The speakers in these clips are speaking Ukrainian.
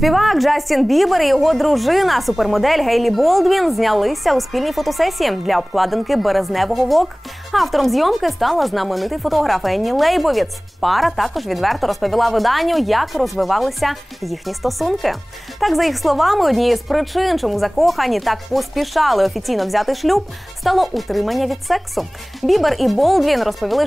Співак Джастін Бібер і його дружина, супермодель Гейлі Болдвін, знялися у спільній фотосесії для обкладинки березневого Vogue. Автором зйомки стала знаменитий фотограф Енні Лейбовіц. Пара також відверто розповіла виданню, як розвивалися їхні стосунки. Так, за їх словами, однією з причин, чому закохані так поспішали офіційно взяти шлюб, стало утримання від сексу. Бібер і Болдвін розповіли,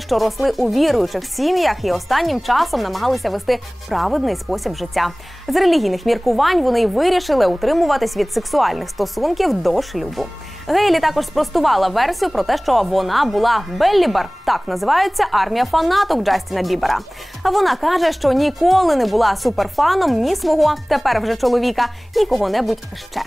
що росли у віруючих сім'ях і останнім часом намагалися вести праведний спосіб життя. З релігійних міркувань вони вирішили утримуватись від сексуальних стосунків до шлюбу. Гейлі також спростувала версію про те, що вона була Беллібар. Так називається армія фанаток Джастіна Бібера. А вона каже, що ніколи не була суперфаном ні свого тепер вже чоловіка, ні кого-небудь ще.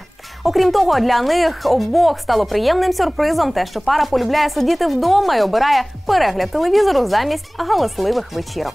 Окрім того, для них обох стало приємним сюрпризом те, що пара полюбляє сидіти вдома і обирає перегляд телевізору замість галасливих вечірок.